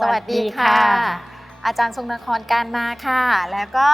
วัสดีค่ะ อาจารย์ทรงนครการนาค่ะ แล้วก็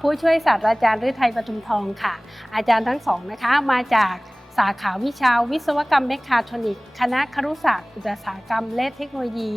ผู้ช่วยศาสตราจารย์ฤทัยปทุมทองค่ะ อาจารย์ทั้งสองนะคะมาจากสาขาวิชาวิศวกรรมเมคาทรอนิกส์คณะครุศาสตร์อุตสาหกรรม และเทคโนโลยี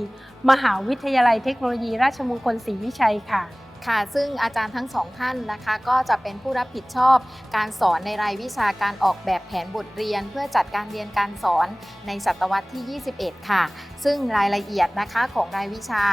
มหาวิทยาลัยเทคโนโลยี ราชมงคลศรีวิชัยค่ะ ค่ะ ซึ่งอาจารย์ทั้งสองท่านนะคะ ก็จะเป็นผู้รับผิดชอบการสอนในรายวิชาการออกแบบแผนบทเรียน เพื่อจัดการเรียนการสอนในศตวรรษที่ 21 ค่ะ ซึ่งรายละเอียดนะคะของรายวิชา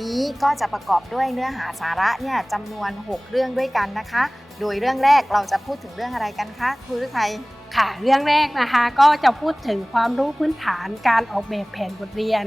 นี้ก็จะประกอบด้วยเนื้อหาสาระเนี่ยจำนวน 6 เรื่องด้วยกันนะคะ โดยเรื่องแรกเราจะพูดถึงเรื่องอะไรกันคะครูฤทัย ค่ะ เรื่องแรกนะคะก็จะพูดถึงความรู้พื้นฐานการออกแบบแผนบทเรียน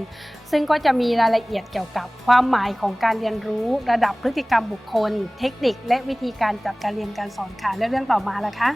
ซึ่งก็จะมีรายละเอียดเกี่ยวกับความหมายของการเรียนรู้ระดับพฤติกรรมบุคคล เทคนิค และวิธีการจัดการเรียนการสอนค่ะและเรื่องต่อมาละคะ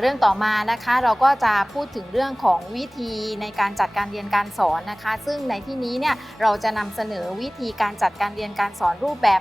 เรื่องต่อมานะคะเราก็จะพูดถึงเรื่องของวิธีในการจัดการเรียนการสอนนะคะ ซึ่งในที่นี้เนี่ยเราจะนำเสนอวิธีการจัดการเรียนการสอนรูปแบบ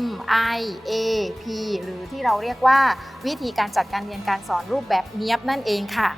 M I A P หรือที่เราเรียกว่าวิธีการจัดการเรียนการสอนรูปแบบเนียบนั่นเองค่ะ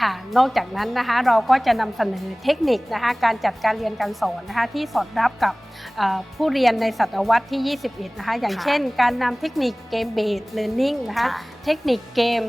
ค่ะ นอกจากนั้นนะคะเราก็จะนำเสนอเทคนิคนะคะการจัดการเรียนการสอนนะคะที่สอดรับกับเอ่อผู้เรียนในศตวรรษที่ 21 นะคะอย่างค่ะเช่น การนำเทคนิคเกมเบสเ a ร์น i ิ g นะคะค่ะเทคนิคเกม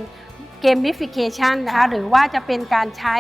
เกมมิฟิเคชันนะคะค่ะหรือว่าจะเป็นการใช้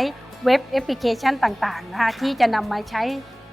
เว็บแอปพลิเคชันต่างๆนะคะที่จะนำมาใช้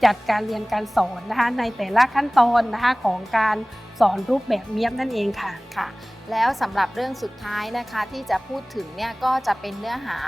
จัดการเรียนการสอนนะคะในแต่ละขั้นตอนนะคะของการสอนรูปแบบเมียบนั่นเองค่ะค่ะ แล้วสำหรับเรื่องสุดท้ายนะคะที่จะพูดถึงเนี่ยก็จะเป็นเนื้อหา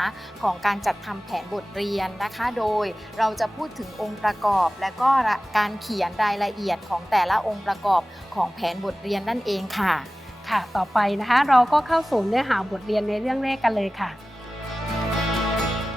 ของการจัดทำแผนบทเรียนนะคะ โดยเราจะพูดถึงองค์ประกอบ และก็การเขียนรายละเอียดของแต่ละองค์ประกอบของแผนบทเรียนนั่นเองค่ะ ค่ะ ต่อไปนะคะเราก็เข้าสู่เนื้อหาบทเรียนในเรื่องแรกกันเลยค่ะ